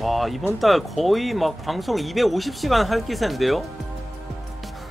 와 이번 달 거의 막 방송 250시간 할 기세인데요?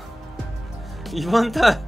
이번 달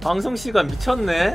방송 시간 미쳤네?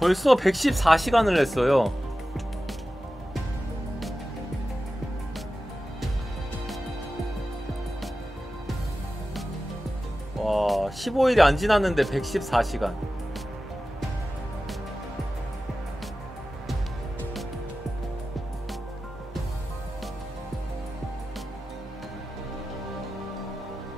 벌써 114시간을 했어요. 15일이 안 지났는데 114시간.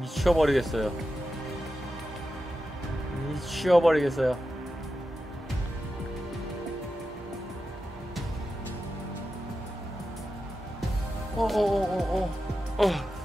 미쳐버리겠어요. 미쳐버리겠어요. 어어어어어 어, 어, 어.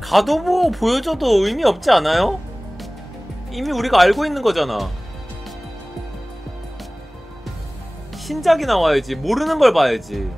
가도보 보여줘도 의미 없지 않아요? 이미 우리가 알고 있는 거잖아. 신작이 나와야지. 모르는 걸 봐야지.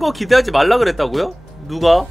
큰거 기대하지 말라 그랬다고요? 누가?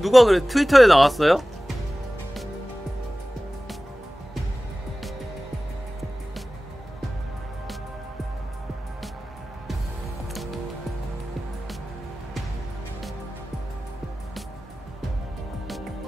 누가 그래? 트위터에 나왔어요?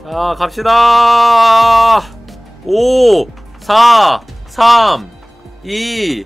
자, 갑시다. 5, 4, 3, 2,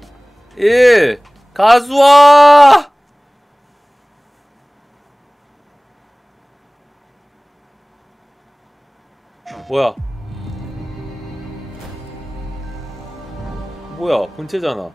1. 가수와! 뭐야? 뭐야? 본체잖아.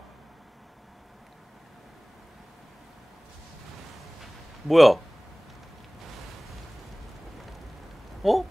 뭐야? 어?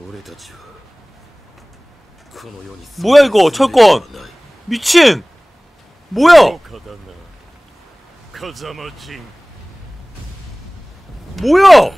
俺たちはこの世に 뭐야 이거 철권 미친 뭐야 かだな風間陣 뭐야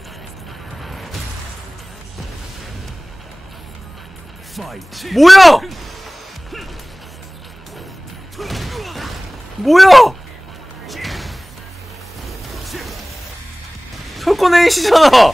뭐야? 뭐야? 철권 A시잖아.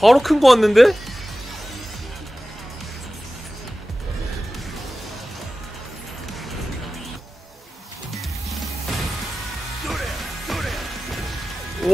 바로 큰 거 왔는데?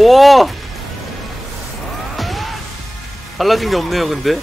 와 달라진 게 없네요 근데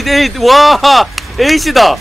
에잇 에잇 와 에잇이다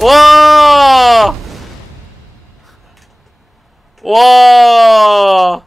와 와.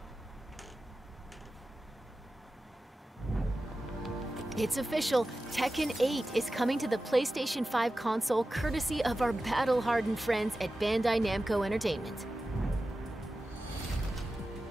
It's official. Tekken 8 is coming to the PlayStation 5 console courtesy of our battle hardened friends at Bandai Namco Entertainment.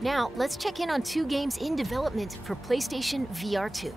Now, let's check in on two games in development for PlayStation VR 2.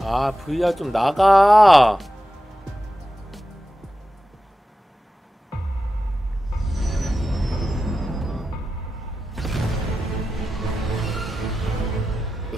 아 VR 좀 나가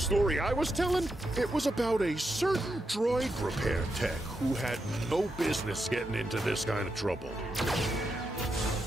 Story I was telling, it was about a certain droid repair tech who had no business getting into this kind of trouble.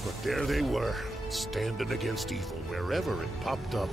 But there they were, standing against evil wherever it popped up.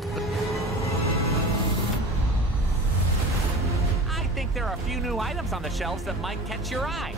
I think there are a few new items on the shelves that might catch your eye.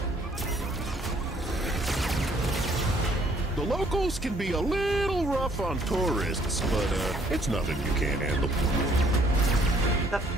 The locals can be a little rough on tourists, but uh, it's nothing you can't handle.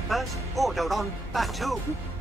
The first order on Batu.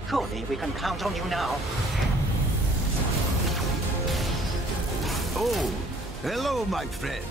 Surely we can count on you now. Oh, hello, my friend.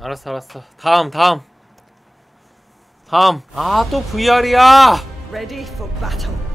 알았어 알았어 다음 다음 다음 아 또 VR이야 Ready for battle.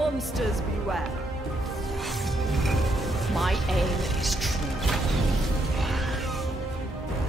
Let all monsters beware. My aim is true.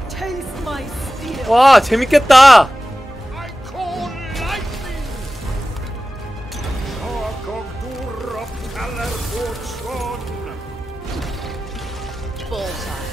Taste my steel. 와 재밌겠다 I call lightning! Orkogdur of Kalervortson! Bullseye.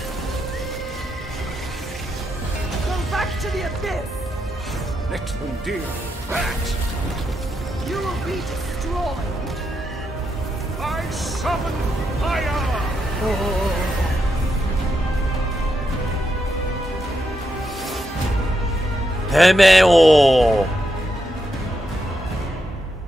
Go back to the abyss. Let them deal that! You will be destroyed. I summon fire! 데메오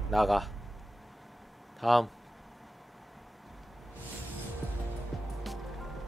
나가 다음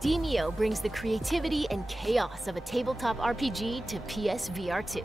Demio brings the creativity and chaos of a tabletop RPG to PSVR 2.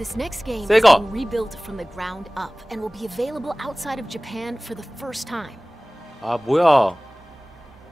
This next game is Sega. being rebuilt from the ground up and will be available outside of Japan for the first time. 아 뭐야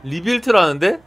리빌트라는데?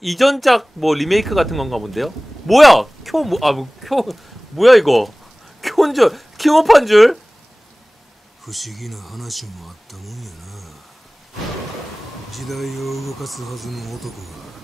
이전작 뭐 리메이크 같은 건가 본데요? 뭐야 쿄뭐아뭐쿄 뭐야 이거 쿄인 줄 킹오파인 줄 不思議な話もあったもんやな時代を動かすはずの男が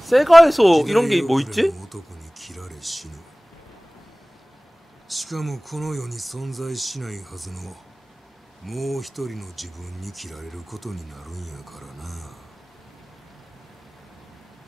세가에서 이런 게 뭐 있지? 時代遅れの男に切られ死ぬしかもこの世に存在しないはずのもう一人の自分に切られることになるんやから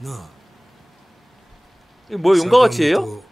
ななあ 이거 뭐 용가같이예요? 坂本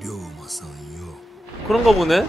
龍馬さんよ 그런가 보네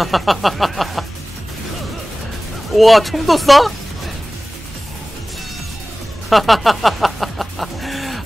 우와 총도 쏴?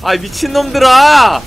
아 미친놈들아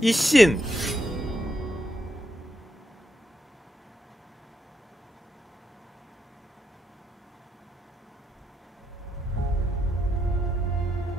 이신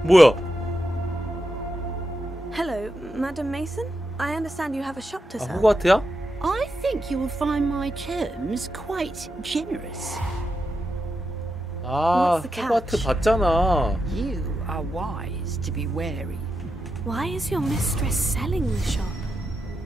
뭐야 Hello, Madam Mason. I understand you have a shop to 아 sell. 호가트야? I think you will find my terms quite generous. 아 What's the catch? 호가트 봤잖아 You are wise to be wary. Why is your mistress selling the shop?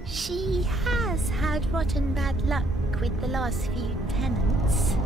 She has had rotten bad luck with the last few tenants.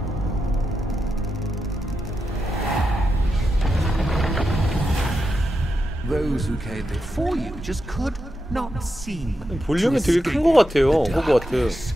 Those who came before you just could not seem. 볼륨이 되게 큰거 같아요 darkness.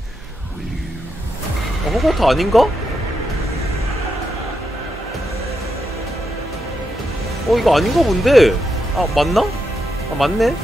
아, 호가트 아닌가? 어 이거 아닌가 본데 아 맞나? 아 맞네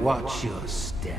Watch your step.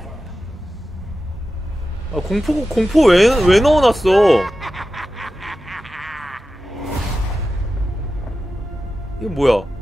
아 공포 공포 왜왜 넣어놨어 이거 뭐야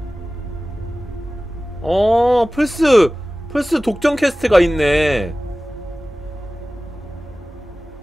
어 플스 플스 독점 quest가 있네.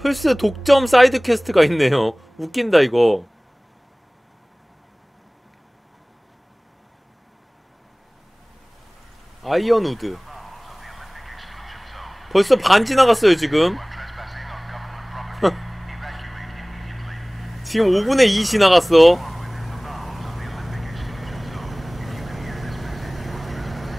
플스 독점 side quest가 있네요. 웃긴다 이거. 아이언우드. 벌써 반 지나갔어요 지금. 지금 5분의 2 지나갔어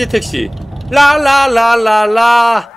크레이지 택시 라라라라라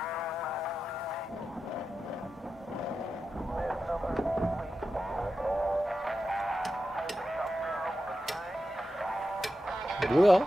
뭐야?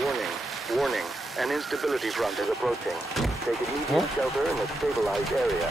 Warning, warning. An instability front is approaching. Take immediate Huh? shelter in a stabilized area.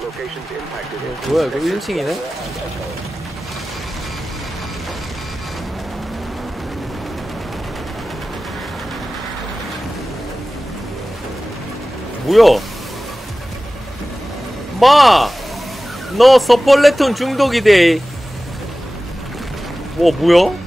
Locations impacted in 뭐야 이거 1층이네? 마! 너 서폴레톤 중독이대. 와 뭐야?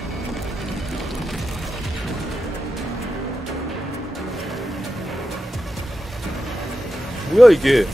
뭐야 이게?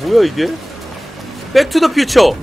뭐야 이게? 백투더 퓨처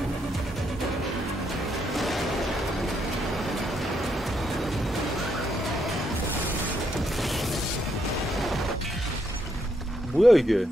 뭐야 이게?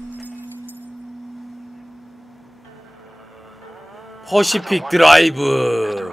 퍼시픽 드라이브.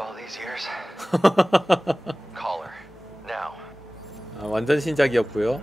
아, 완전 신작이었고요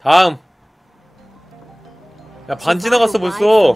다음 야 반 지나갔어 벌써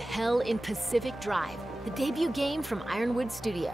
Live from Hell in Pacific Drive, the debut game from Ironwood Studio.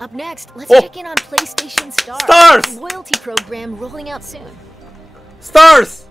Up next, let's Oh. check in on PlayStation Stars, Stars! loyalty program rolling out soon. 스타스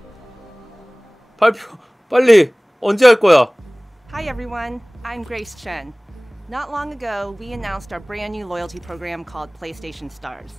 발표 빨리 언제 할 거야 Hi everyone, I'm Grace Chen. Not long ago, we announced our brand new loyalty program called PlayStation Stars.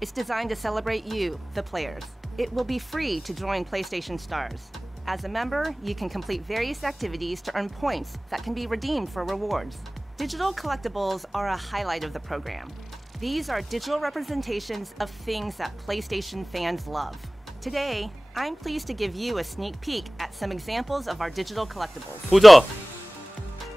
It's designed to celebrate you, the players. It will be free to join PlayStation Stars. As a member, you can complete various activities to earn points that can be redeemed for rewards. Digital collectibles are a highlight of the program. These are digital representations of things that PlayStation fans love. Today, I'm pleased to give you a sneak peek at some examples of our digital collectibles. 보자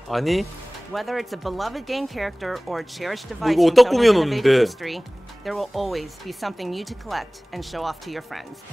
아니 Whether it's a beloved game character or a cherished device 이거 from 어디다 Sony's 꾸며놓는데? innovative history, there will always be something new to collect and show off to your friends.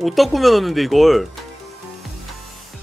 어디다 꾸며놨는데 이걸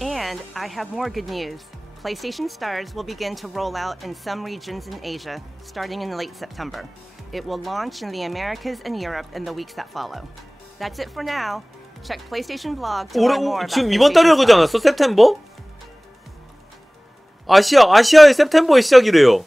And I have more good news. PlayStation Stars will begin to roll out in some regions in Asia starting in late September. It will launch in the Americas and Europe in the weeks that follow. That's it for now. Check PlayStation blog to 올해 learn more 오, about 지금 이번 달이라고 그러지 않았어? september? 아시아 아시아의 september의 시작이래요.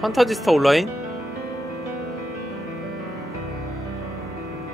판타지스타 온라인?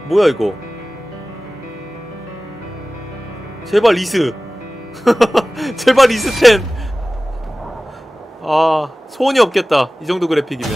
뭐야 이거? 제발 이스. 제발 이스텐 아 소원이 없겠다. 이 정도 그래픽이면.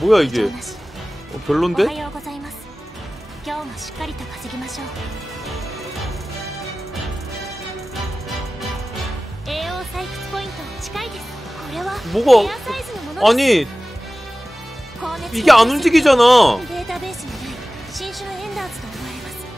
뭐야 이게? 어, 별론데? 뭐가? 아니 이게 안 움직이잖아.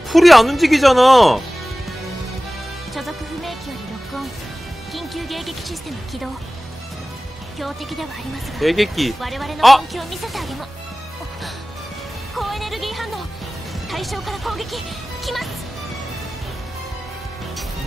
풀이 안 움직이잖아. 예객기 아!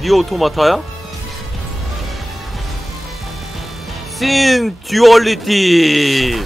니오토마타야? 신 듀얼리티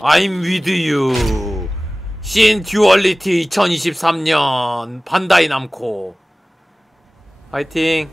I'm with you 신 듀얼리티 2023년 반다이 남코 파이팅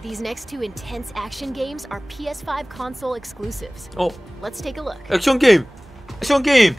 These next two intense action games are PS5 console exclusives. Oh. Let's take a look. 액션 게임. 액션 게임.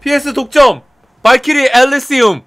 PS 독점. 발키리 엘리시움.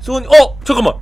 소니 어 잠깐만.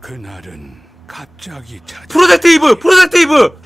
그날은 갑자기 찾아 프로젝트 이브 프로젝트 이브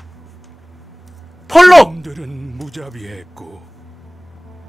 펄럭. 놈들은 무자비했고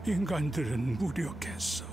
인간들은 무력했어.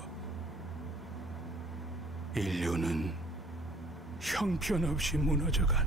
인류는 형편없이 무너져갔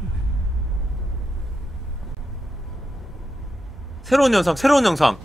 새로운 영상 새로운 영상.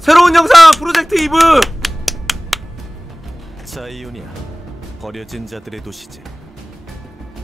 새로운 영상! 프로젝트 이브! 자이오니아 버려진 자들의 도시지.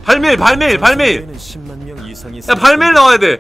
발매일 발매일 발매일. 는 10만 명 이상이 야 발매일 나와야 돼.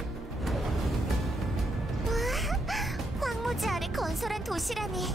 황무지 아래 건설한 도시라니.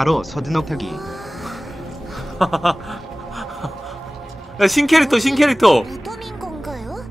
바로 서든옥 타기 야 신캐릭터 신캐릭터 무덤인 건가요?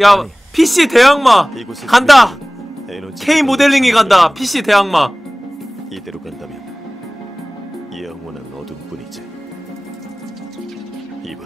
야 PC 대항마 간다 에너지 K 모델링이 간다 PC 대항마 이대로 간다면 영원한 어둠뿐이지. 이봐,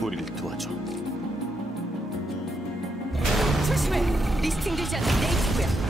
우리를 도와줘. 조심해. 리스팅되지 않는 네이티브야.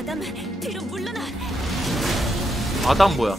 아담, 뒤로 물러나. 아담 뭐야?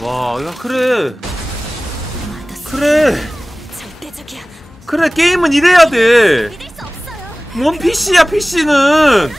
와 야 그래. 그래. 절대적이야. 그래 게임은 이래야 돼뭔 PC야 PC는?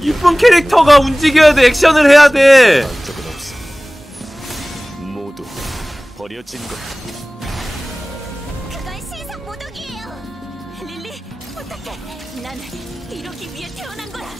이쁜 캐릭터가 움직여야 돼 액션을 해야 돼 버려진 것. 그건 신상 모독이에요. 릴리, 부탁해. 난 이러기 위해 태어난 거야.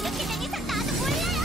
이렇게 된 이상 나도 몰라요.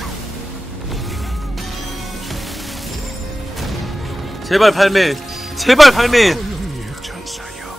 제발 발매 제발 발매 소영이의 천사여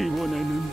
이번에는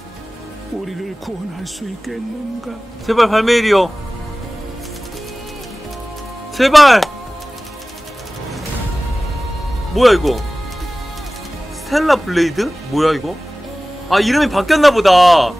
우리를 구원할 수 있겠는가 제발 발매일이요 제발 뭐야 이거 스텔라 블레이드? 뭐야 이거? 아 이름이 바뀌었나보다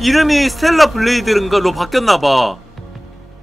이름이 스텔라 블레이드인가로 바뀌었나봐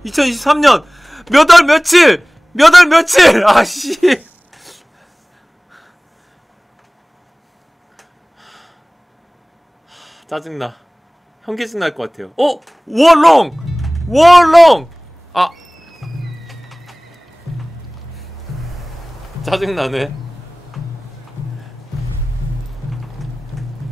2023년 몇 월 며칠 몇 월 며칠 아씨 짜증나 현기증 날 것 같아요 어? 워롱! 워롱! 아 짜증나네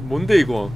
뭔데 이거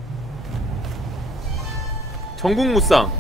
전국무쌍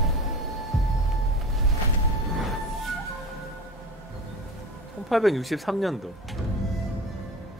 (1863년도)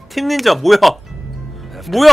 팀닌자 뭐야 뭐야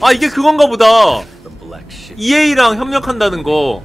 아 이게 그건가 보다 EA랑 협력한다는 거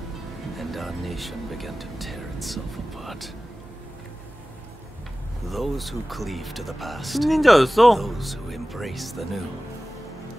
Those who cleave to the past, 팀닌자였어? those who embrace the new,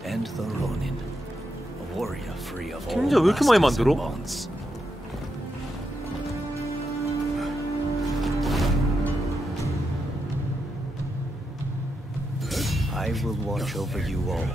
and the Ronin, a warrior free of all 팀닌자 왜 이렇게 많이 masters 만들어? and bonds. I will watch over you all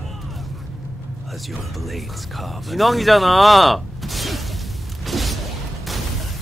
as your blades carve. a new 인왕이잖아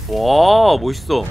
와 멋있어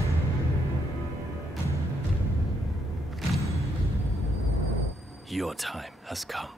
Time has come.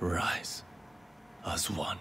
Rise as one.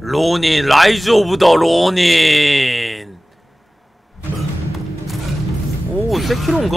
로닌 라이즈 오브 더 로닌 오 세키로인가?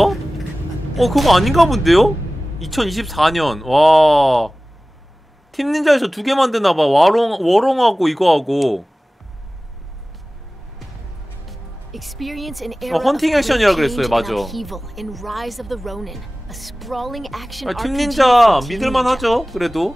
어 그거 아닌가 본데요? 2024년 와 팀 닌자에서 두 개 만드나봐 와롱, 워롱하고 이거하고 어, 헌팅 액션이라 그랬어요, 맞아. 아, 팀 닌자 for teen 믿을만. 하죠 그래도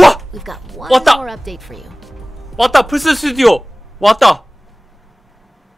우와! got one 왔다! 왔다 플스 스튜디오 왔다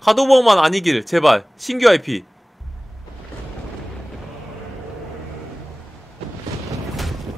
가도버만 아니길 제발 신규 IP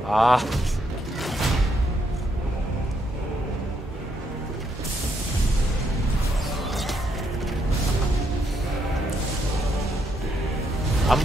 아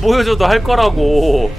보여줘도 할 거라고.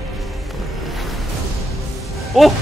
오, 어,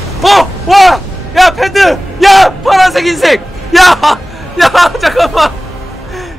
와, 야 패드, 야 파란색 흰색, 야, 야 잠깐만,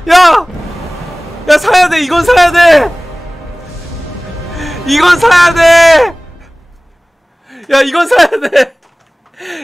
야, 야 사야 돼, 이건 사야 돼, 이건 사야 돼, 야 이건 사야 돼,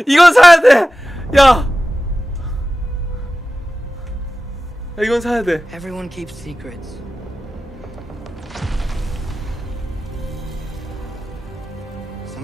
이건 사야 돼, 야, 야 이건 사야 돼. Everyone keeps secrets.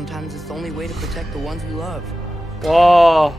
Sometimes it's the only way to protect the ones we love. 와,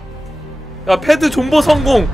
야 패드 존버 성공.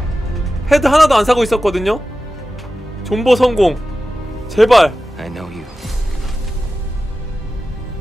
패드 하나도 안 사고 있었거든요. 존버 성공. 제발. I know you.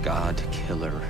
God killer.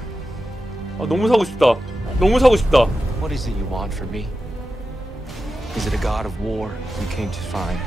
아 너무 사고 싶다. 너무 사고 싶다. What is it you want from me? Is it a god of war you came to find?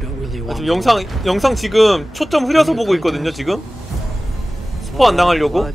아, want 지금 영상 영상 지금 초점 흐려서 보고 있거든요 지금. 스포 안 당하려고.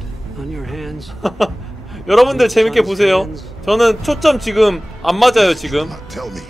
여러분들 재밌게 보세요. 저는 초점 지금 안 맞아요 지금. Tell me,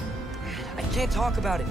I can't talk about it,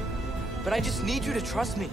but I just need you to trust me.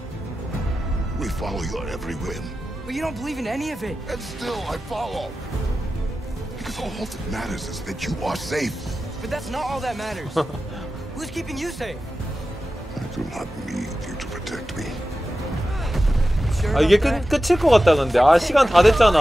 we follow your every whim. But you don't believe in any of it. And still I follow. Because all that matters is that you are safe. But that's not all that matters. Who's keeping you safe? 아 이게 끝 끝일 것 같다 근데 아 시간 다 됐잖아.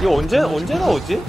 이거 언제 언제 나오지?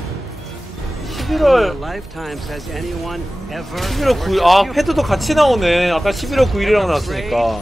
In 11월 lifetimes has anyone ever 11월 9일 아 패드도 같이 나오네. 아까 11월 9일이라고 나왔으니까.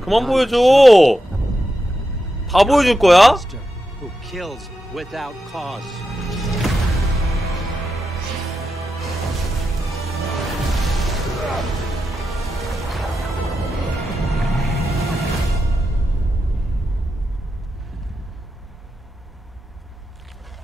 그만 보여줘. 다 보여줄 거야?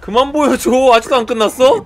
그만 보여줘. 아직도 안 끝났어?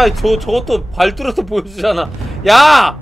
아, 저 저것도 발 뚫어서 보여주잖아. 야!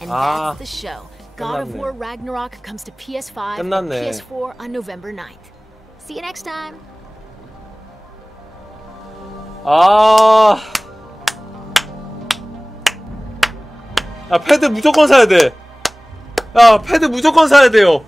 And Ah. that's the show. God of 끝났네. War Ragnarok comes to PS5 and 끝났네. PS4 on November 9th. See you next time. 아. 야, 패드 무조건 사야 돼. 야, 패드 무조건 사야 돼요.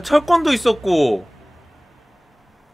철권도 있었고,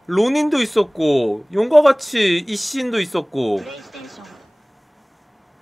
로닌도 있었고, 용과 같이 이신도 있었고,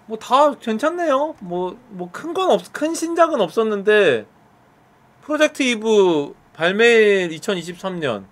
뭐 다 괜찮네요. 뭐, 뭐 큰 건 없, 큰 신작은 없었는데, 프로젝트 이브 발매일 2023년.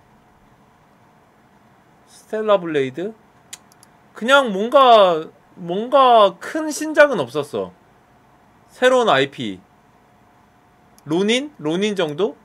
스텔라 블레이드? 그냥 뭔가 뭔가 큰 신작은 없었어. 새로운 IP. 로닌? 로닌 정도?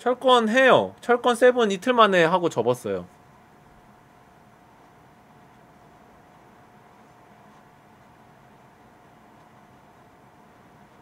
철권 해요. 철권 세븐 이틀 만에 하고 접었어요.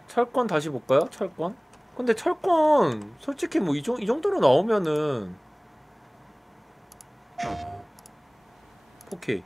철권 다시 볼까요? 철권? 근데 철권 솔직히 뭐 이 정도로 나오면은 4K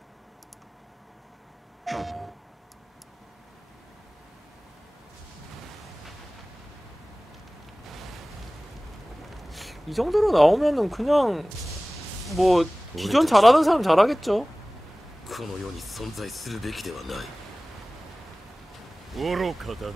이 정도로 나오면은 그냥 뭐 기존 잘하는 사람 잘하겠죠 この世に存在するべきではない愚かだな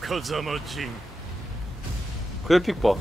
風間陣 그래픽 봐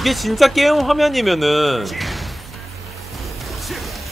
이게 진짜 게임 화면이면은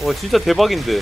와 진짜 대박인데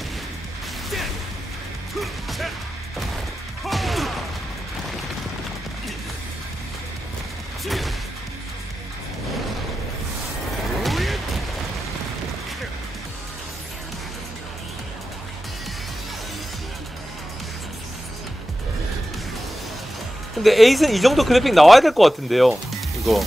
근데 에이스는 이 정도 그래픽 나와야 될 것 같은데요 이거.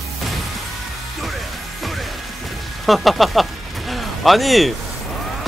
아니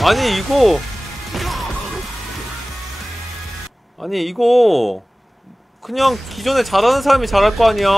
아니 이거. 아니 이거 그냥 기존에 잘하는 사람이 잘할 거 아니야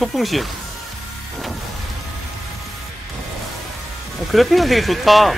초풍신 어, 아, 그래픽은 되게 좋다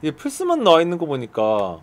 이게 플스만 나와 있는 거 보니까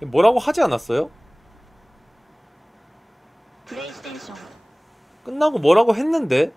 뭐라고 하지 않았어요? 끝나고 뭐라고 했는데?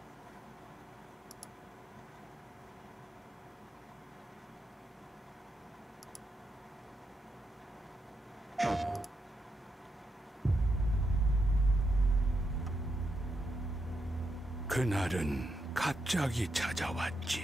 갑자기 찾아왔지.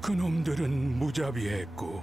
그놈들은 무자비했고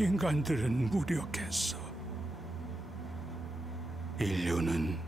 인간들은 무력했어. 인류는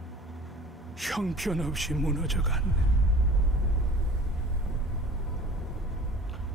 형편없이 무너져갔네.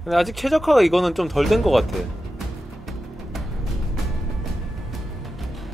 근데 아직 최적화가 이거는 좀 덜 된 것 같아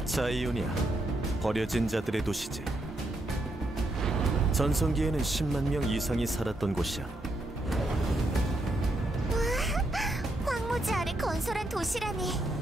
자이오니아 버려진 자들의 도시지 전성기에는 10만 명 이상이 살았던 곳이야 황무지 아래 건설한 도시라니.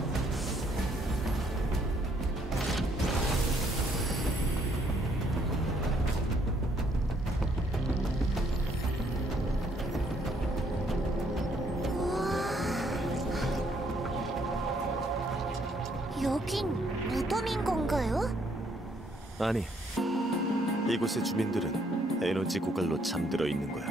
이곳의 주민들은 에너지 고갈로 잠들어 있는 거야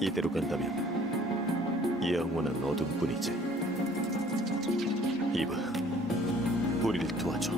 이대로 간다면 영원한 어둠뿐이지 이봐 우리를 도와줘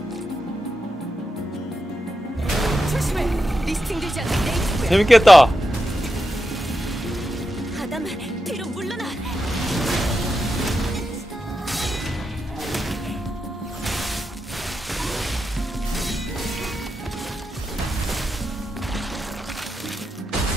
조심해. 리스팅되지 않는 네이티브야. 재밌겠다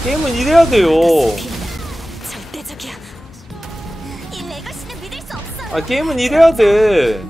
게임은 이래야 돼요. 아 게임은 이래야 돼.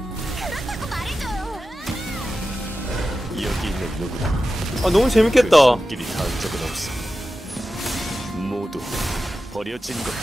여기 있는 누구나 아 너무 재밌겠다 그 손길이 닿은 적은 없어 모두 버려진 거야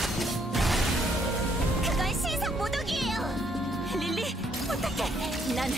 그건 신상 모독이에요. 릴리, 부탁해. 난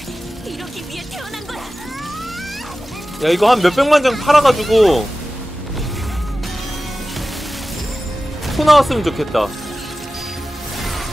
이러기 위해 태어난 거야. 야 이거 한 몇백만 장 팔아가지고 소 나왔으면 좋겠다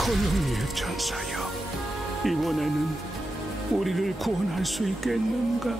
고용리의 천사여, 이번에는 우리를 구원할 수 있겠는가?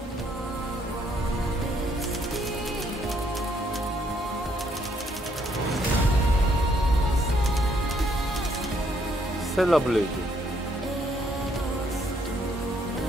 스텔라 블레이드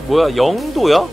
뭐야 영도야?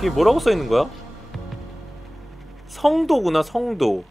뒤에 뭐라고 써있는 거야? 성도구나 성도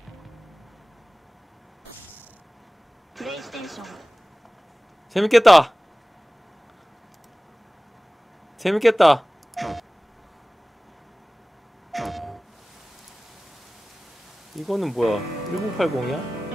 재밌겠다 재밌겠다 이거는 뭐야 1980이야?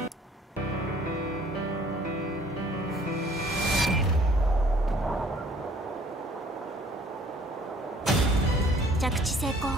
자着地成功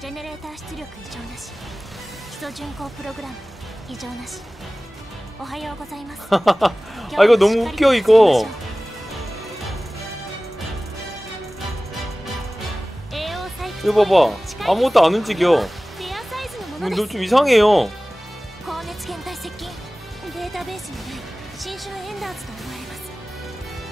ジェネレーター出力異常なし基礎巡航プログラム異常なしおはようございます 아 이거 너무 웃겨 이거. 이거 봐봐. 아무것도 안 움직여. 음, 너좀 이상해요. 음.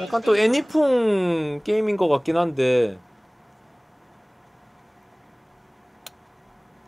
약간 또 애니풍 게임인 것 같긴 한데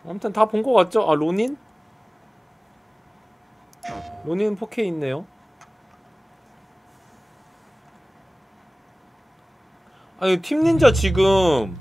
아무튼 다 본 것 같죠? 아 로닌? 로닌 4K 있네요 아니 팀닌자 지금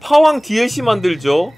파왕 DLC 만들죠?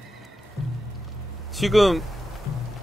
지금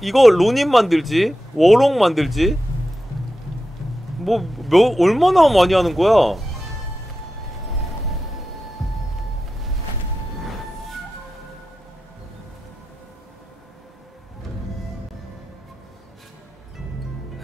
이거 로닌 만들지? 워롱 만들지? 뭐, 몇, 얼마나 많이 하는 거야?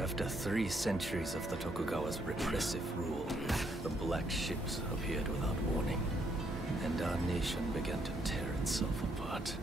After three centuries of the Tokugawa's repressive rule, the black ships appeared without warning, and our nation began to tear itself apart.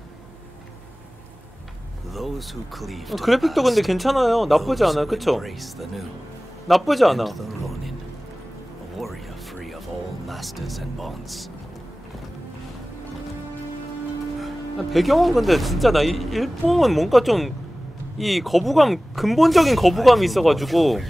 Those who cleave 어, to 괜찮아요. 나쁘지 않아요. 그쵸? embrace the new, 나쁘지 않아. 배경은 근데 진짜 나이 일봉은 뭔가 좀 이 거부감 근본적인 거부감이 있어가지고.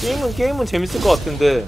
게임은 게임은 재밌을 것 같은데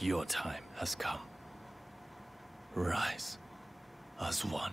Your time has come. rise as one.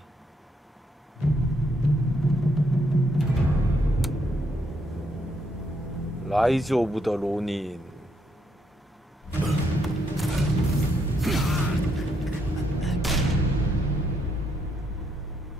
라이즈 오브 더 로닌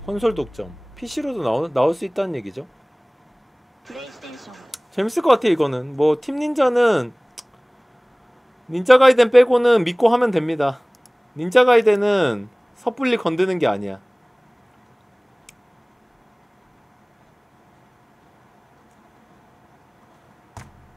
콘솔 독점. PC로도 나오, 나올 수 있다는 얘기죠? 재밌을 것 같아 이거는. 뭐 팀 닌자는 닌자 가이덴 빼고는 믿고 하면 됩니다. 닌자 가이덴은 섣불리 건드는 게 아니야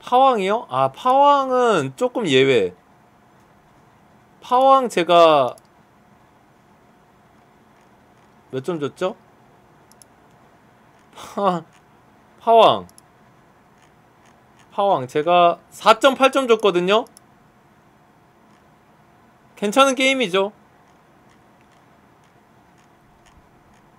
파왕이요? 아 파왕은 조금 예외 파왕 제가 몇 점 줬죠? 파, 파왕 파왕 제가 4.8점 줬거든요 괜찮은 게임이죠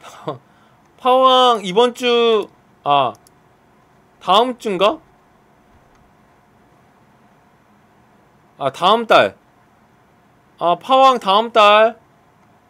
파왕 이번 주 아 다음 주인가? 아 다음 달. 아 파왕 다음 달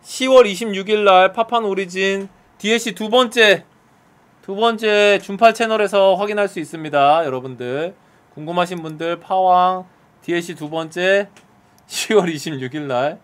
10월 26일 날 파판 오리진 DLC 두 번째 두 번째 준팔 채널에서 확인할 수 있습니다. 여러분들 궁금하신 분들 파왕 DLC 두 번째 10월 26일 날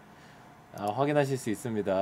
아, 확인하실 수 있습니다.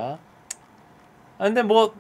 아 근데 뭐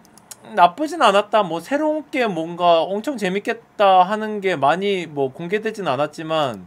나쁘진 않았다. 뭐 새로운 게 뭔가 엄청 재밌겠다 하는 게 많이 뭐 공개되진 않았지만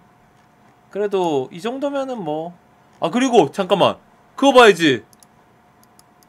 그래도 이 정도면은 뭐. 아 그리고 잠깐만 그거 봐야지.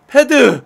패드.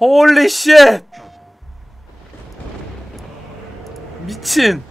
홀리 쉣! 미친.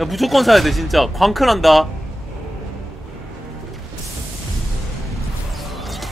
야 무조건 사야 돼 진짜. 광클한다.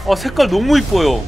아 색깔 너무 이뻐요.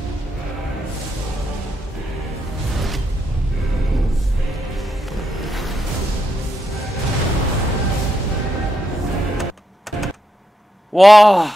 와.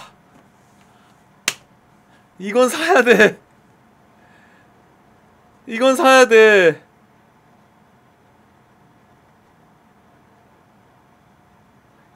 이건 사야 돼. 이건 사야 돼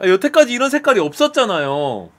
여태까지 이런 색깔이 없었잖아요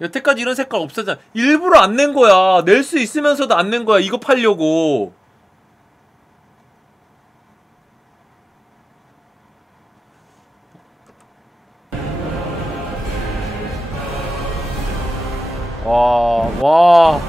여태까지 이런 색깔 없었잖아 일부러 안 낸 거야 낼 수 있으면서도 안 낸 거야 이거 팔려고 와, 와.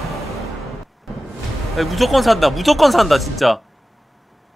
야, 무조건 산다. 무조건 산다, 진짜.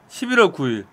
11월 9일.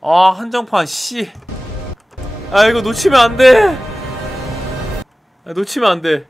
아, 한정판, 씨. 아, 이거 놓치면 안 돼. 아, 놓치면 안 돼.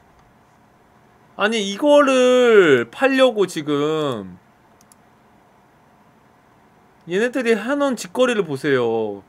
아니, 이거를 팔려고 지금. 얘네들이 해놓은 짓거리를 보세요.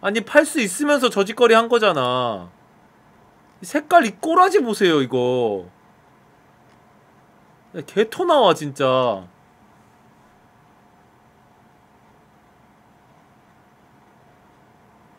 아니, 팔 수 있으면서 저 짓거리 한 거잖아. 색깔 이 꼬라지 보세요 이거 개토 나와 진짜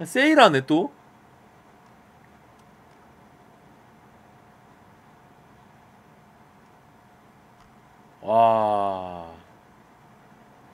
세일하네 또 와...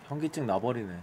현기증 나버리네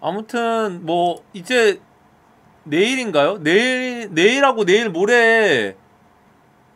아무튼 뭐 이제 내일인가요? 내일 내일하고 내일 모레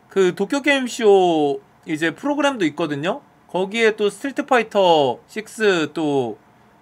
그 도쿄 게임 쇼 이제 프로그램도 있거든요. 거기에 또 스트리트 파이터 6 또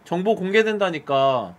정보 공개된다니까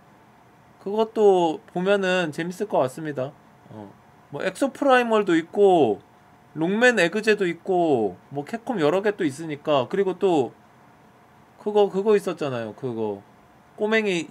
그것도 보면은 재밌을 것 같습니다. 어. 뭐 엑소 프라이멀도 있고 록맨 에그제도 있고 뭐 캡콤 여러 개 또 있으니까 그리고 또 그거 그거 있었잖아요. 그거 꼬맹이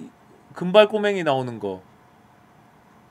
금발 꼬맹이 나오는 거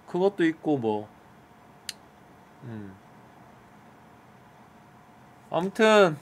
그것도 있고 뭐 음. 아무튼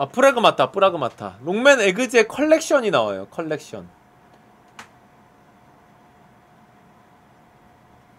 아 프라그마타 프라그마타. 록맨 에그제 컬렉션이 나와요 컬렉션.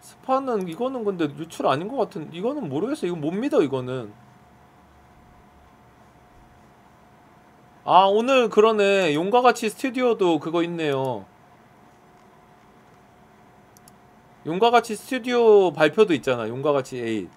스파는 이거는 근데 유출 아닌 것 같은 이거는 모르겠어 이거 못 믿어 이거는. 아 오늘 그러네. 용과 같이 스튜디오도 그거 있네요. 용과 같이 스튜디오 발표도 있잖아 용과 같이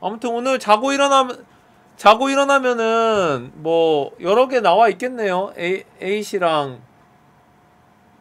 8 아무튼 오늘 자고 일어나면 자고 일어나면은 뭐 여러 개 나와 있겠네요. 8이랑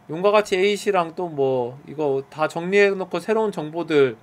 용과 같이 8이랑 또 뭐 이거 다 정리해 놓고 새로운 정보들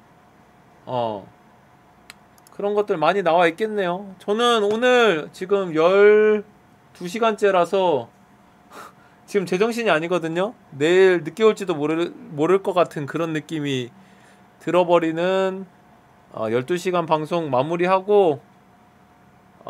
어 그런 것들 많이 나와 있겠네요. 저는 오늘 지금 열 2시간째라서 지금 제정신이 아니거든요. 내일 늦게 올지도 모를, 모를 것 같은 그런 느낌이 들어버리는 어, 12시간 방송 마무리하고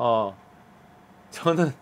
어 저는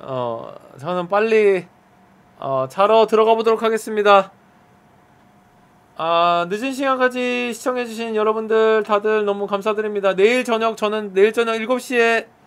어 저는 빨리 어, 자러 들어가 보도록 하겠습니다 아 늦은 시간까지 시청해주신 여러분들 다들 너무 감사드립니다 내일 저녁 저는 내일 저녁 7시에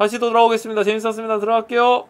다시 돌아오겠습니다. 재밌었습니다. 들어갈게요.